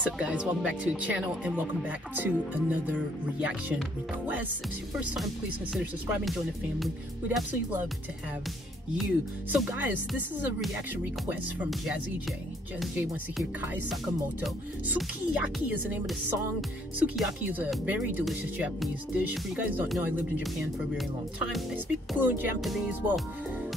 What's up guys? Welcome back to the channel and welcome back to another reaction request. If it's your first time, please consider subscribing, join the family. We'd absolutely love to have you. So guys, this is a reaction request from Jazzy J. Jazzy J wants to hear Kai Sakamoto. Sukiyaki is the name of the song. Sukiyaki is a very delicious Japanese dish. For you guys don't know, I lived in Japan for a very long time. I speak fluent Japanese. Well,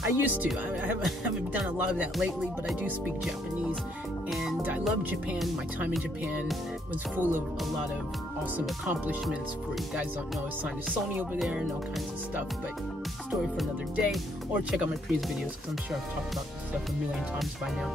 I used to. I haven't, haven't done a lot of that lately, but I do speak Japanese. And I love Japan. My time in Japan was full of a lot of awesome accomplishments. For you guys don't know, I signed to Sony over there and all kinds of stuff. But story for another day. Or check out my previous videos because I'm sure I've talked about this stuff a million times by now.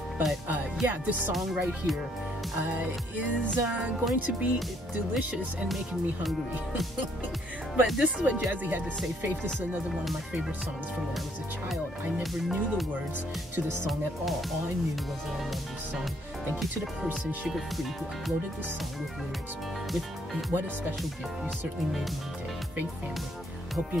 But uh, yeah, this song right here uh, is uh, going to be delicious and making me hungry. but this is what Jazzy had to say. Faith this is another one of my favorite songs from when I was a child. I never knew the words to the song at all. All I knew was that I loved this song. Thank you to the person, Sugar Free, who uploaded this song with lyrics. With what a special gift. You certainly made my day. Faith family. I hope you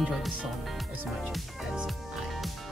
enjoyed the song as much as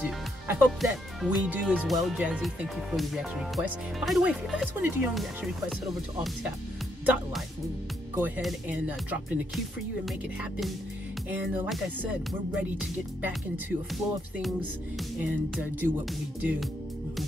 do. I hope that we do as well, Jazzy. Thank you for the reaction request. By the way, if you guys want to do your own reaction request, head over to offtap.life. We'll go ahead and uh, drop it in the queue for you and make it happen. And uh, like I said, we're ready to get back into a flow of things and uh, do what we do.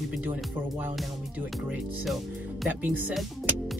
We've been doing it for a while now and we do it great. So that being said,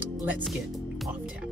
let's get off tap.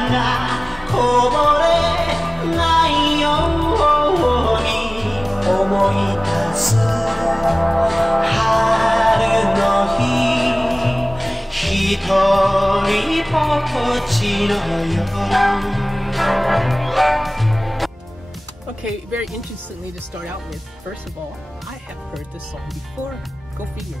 Okay, very interestingly to start out with, first of all, I have heard this song before. Go figure.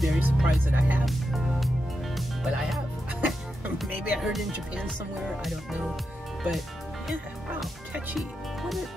Very surprised that I have, but I have. Maybe I heard it in Japan somewhere, I don't know. But yeah, wow, catchy. What a,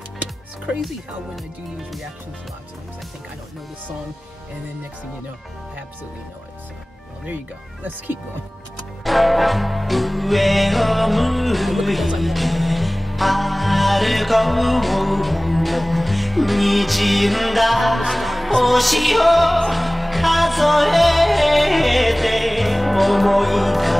it's crazy how when I do these reactions a lot of times, I think I don't know the song, and then next thing you know, I absolutely know it. So, well, there you go. Let's keep going.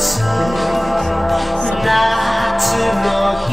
す。夏の日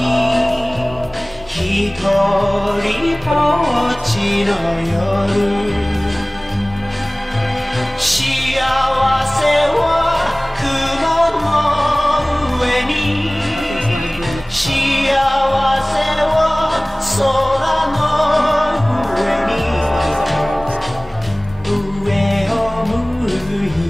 ひとりぼっちの夜。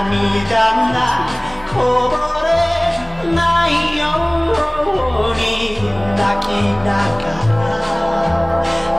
涙がこぼれないように泣きながら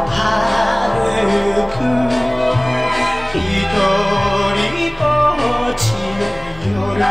歩く一人ぼっちの夜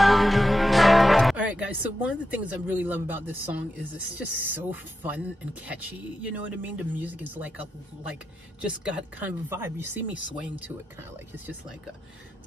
Alright guys, so one of the things I really love about this song is it's just so fun and catchy, you know what I mean? The music is like a, like, just got kind of a vibe. You see me swaying to it, kind of like, it's just like a,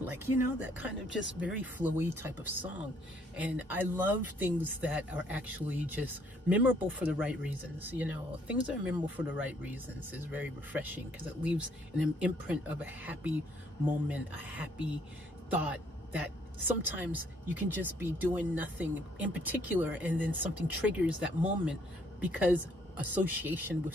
like, you know, that kind of just very flowy type of song. And I love things that are actually just memorable for the right reasons. You know, things that are memorable for the right reasons is very refreshing because it leaves an imprint of a happy moment, a happy thought that sometimes you can just be doing nothing in particular and then something triggers that moment because association with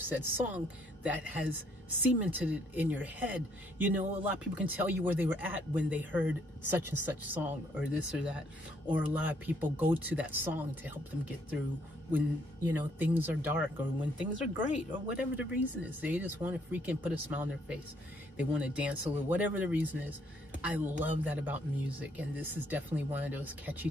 said song that has cemented it in your head. You know, a lot of people can tell you where they were at when they heard such and such song or this or that. Or a lot of people go to that song to help them get through when, you know, things are dark or when things are great or whatever the reason is. They just want to freaking put a smile on their face. They want to dance a little, whatever the reason is. I love that about music. And this is definitely one of those catchy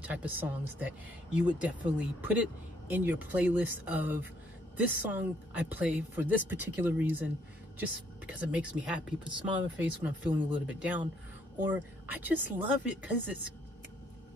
type of songs that you would definitely put it in your playlist of this song I play for this particular reason just because it makes me happy, puts a smile on my face when I'm feeling a little bit down, or I just love it because it's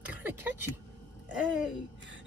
kind of catchy. Hey.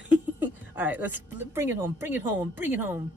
All right, let's bring it home, bring it home, bring it home.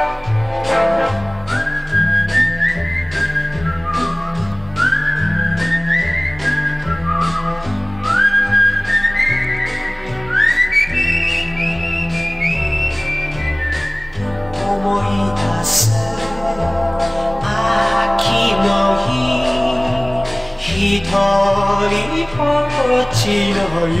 ちの夜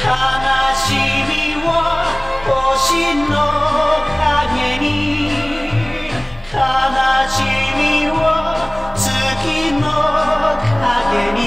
悲しみを星の影に悲しみを月の影に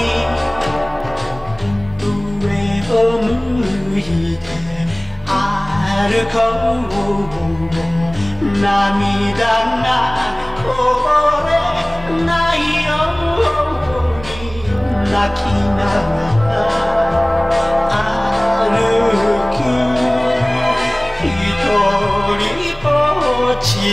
上を向いて歩こう涙がこぼれ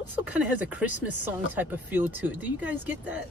also kind of has a Christmas song type of feel to it. Do you guys get that?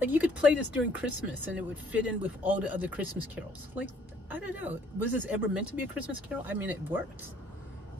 Like you could play this during Christmas and it would fit in with all the other Christmas carols. Like, I don't know. Was this ever meant to be a Christmas carol? I mean, it works.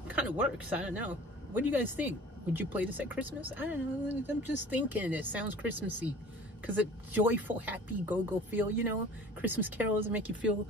kind of works. I don't know. What do you guys think? Would you play this at Christmas? I don't know. I'm just thinking it sounds Christmassy. Because it's joyful, happy, go-go feel, you know? Christmas carols make you feel...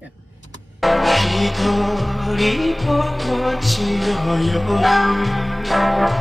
yeah.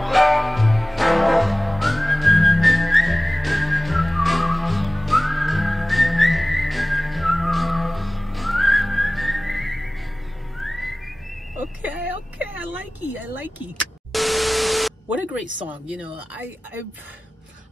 like it. I like it. What a great song. You know, I, I've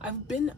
I've been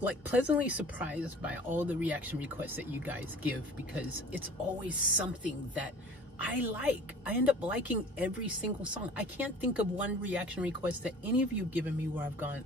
like pleasantly surprised by all the reaction requests that you guys give because it's always something that I like. I end up liking every single song. I can't think of one reaction request that any of you have given me where I've gone,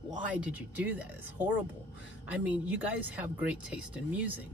why did you do that? It's horrible. I mean, you guys have great taste in music.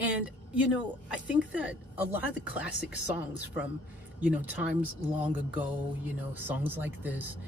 And, you know, I think that a lot of the classic songs from, you know, times long ago, you know, songs like this,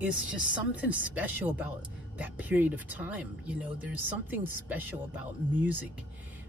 It's just something special about that period of time. You know, there's something special about music.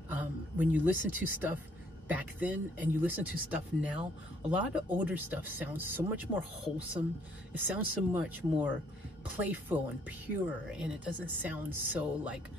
Um, when you listen to stuff back then and you listen to stuff now, a lot of the older stuff sounds so much more wholesome. It sounds so much more playful and pure and it doesn't sound so like,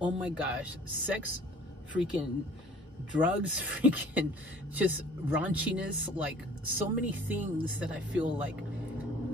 oh my gosh, sex freaking drugs, freaking just raunchiness, like so many things that I feel like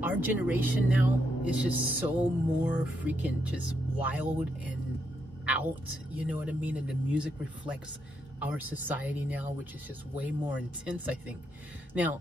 our generation now is just so more freaking just wild and out, you know what I mean? And the music reflects our society now, which is just way more intense, I think. Now,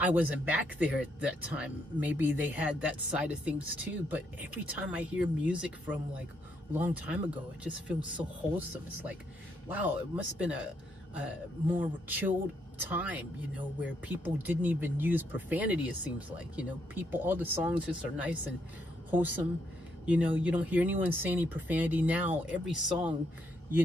I wasn't back there at that time. Maybe they had that side of things too, but every time I hear music from like a long time ago, it just feels so wholesome. It's like, wow, it must have been a, a more chilled time, you know, where people didn't even use profanity, it seems like. You know, people, all the songs just are nice and wholesome. You know, you don't hear anyone say any profanity now. Every song, you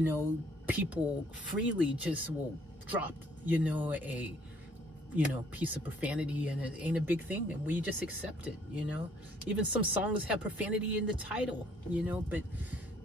know, people freely just will drop, you know, a, you know, piece of profanity and it ain't a big thing. And we just accept it, you know. Even some songs have profanity in the title, you know, but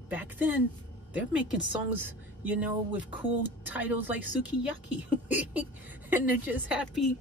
back then, they're making songs you know, with cool titles like Sukiyaki. and they're just happy.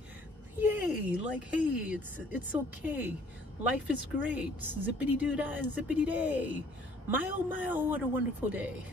Yay, like, hey, it's it's okay. Life is great. Zippity doo dah, zippity day. My oh my oh, what a wonderful day.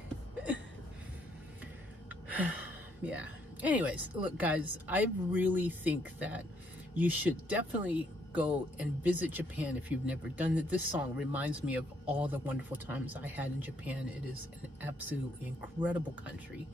yeah. Anyways, look, guys, I really think that you should definitely go and visit Japan if you've never done it. This song reminds me of all the wonderful times I had in Japan. It is an absolutely incredible country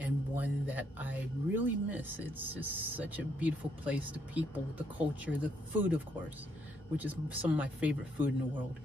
and one that I really miss. It's just such a beautiful place, the people, the culture, the food, of course, which is some of my favorite food in the world.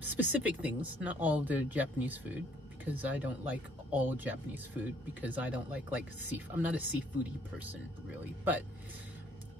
Specific things, not all the Japanese food, because I don't like all Japanese food, because I don't like, like, seafood. I'm not a seafoody person, really, but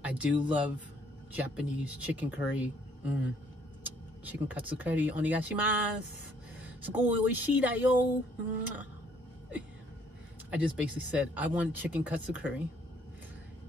I do love Japanese chicken curry. Mm. Chicken katsu curry, onegashimasu. Sugoi oishii da yo. I just basically said, I want chicken katsu curry.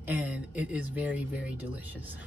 And it is very, very delicious.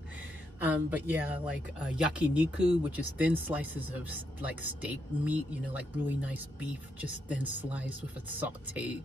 um, but yeah, like uh, yakiniku, which is thin slices of like steak meat, you know, like really nice beef, just thin sliced with a saute,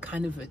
kind of a,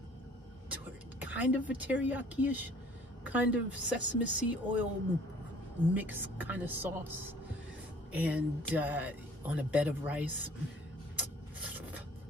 kind of a teriyaki-ish kind of sesame seed oil mix kind of sauce. And uh, on a bed of rice.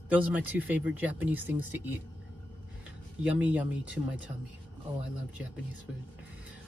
Those are my two favorite Japanese things to eat. Yummy, yummy to my tummy. Oh, I love Japanese food.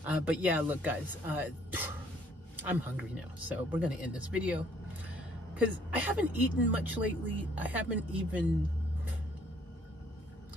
Uh, but yeah, look, guys, uh, I'm hungry now, so we're gonna end this video because I haven't eaten much lately. I haven't even,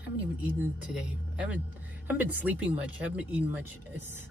I haven't even eaten today. I haven't, haven't been sleeping much. Haven't been eating much. It's,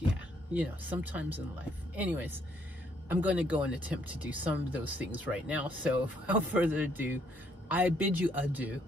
yeah, you know, sometimes in life. Anyways, I'm going to go and attempt to do some of those things right now. So without further ado, I bid you adieu.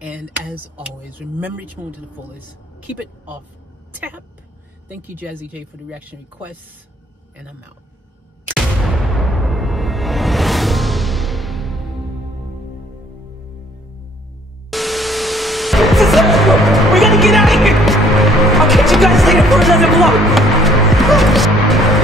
And as always, remember each moment to the fullest. Keep it off tap. Thank you, Jazzy J, for the reaction requests. And I'm out. Out of here! I'll catch you